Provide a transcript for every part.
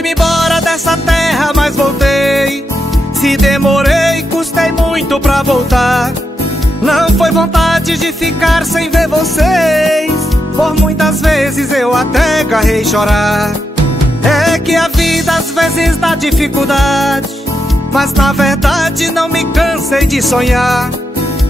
Fui-me embora dessa terra, mas voltei. Se demorei, custei muito pra voltar. Não foi vontade de ficar sem ver vocês. Por muitas vezes eu até garrei chorar. É que a vida às vezes dá dificuldade. Mas na verdade não me cansei de sonhar.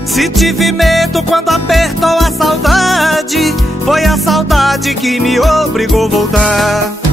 Se tive medo quando apertou a saudade, foi a saudade que me obrigou a voltar.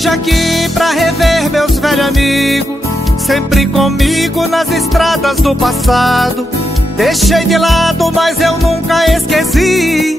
Hoje aqui pra rever meus velhos amigos, sempre comigo nas estradas do passado. Deixei de lado, mas eu nunca esqueci.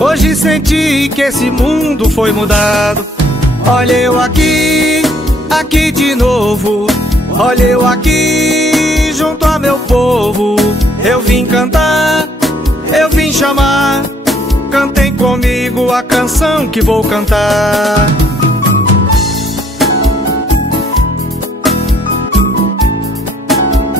Hoje senti que esse mundo foi mudado. Olha eu aqui, aqui de novo. Olha eu aqui, junto a meu povo. Eu vim cantar, eu vim chamar. Cantem comigo a canção que vou cantar.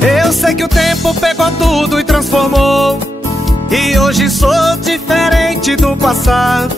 Eu sei que o tempo pegou tudo e transformou. E hoje sou diferente do passado.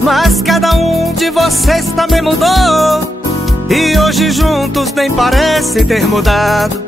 Mas cada um de vocês também mudou. E hoje juntos nem parece ter mudado.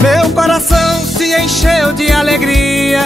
Meu coração se encheu de alegria.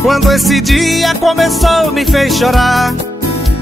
Quando esse dia começou, me fez chorar.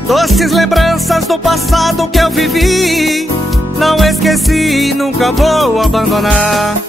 Doces lembranças do passado que eu vivi. Não esqueci, nunca vou abandonar.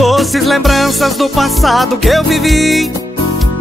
Doces lembranças do passado que eu vivi.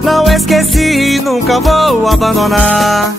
Não esqueci, nunca vou abandonar.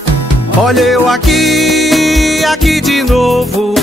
Olha eu aqui, aqui de novo.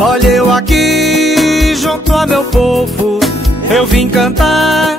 Olha eu aqui, junto a meu povo. Eu vim cantar,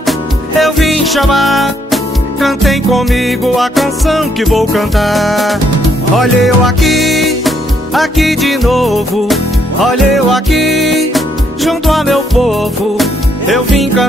eu vim chamar. Cantem comigo a canção que vou cantar. Olha eu aqui, aqui de novo. Olha eu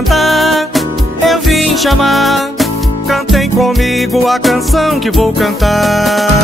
cantar, eu vim chamar. Cantem comigo a canção que vou cantar.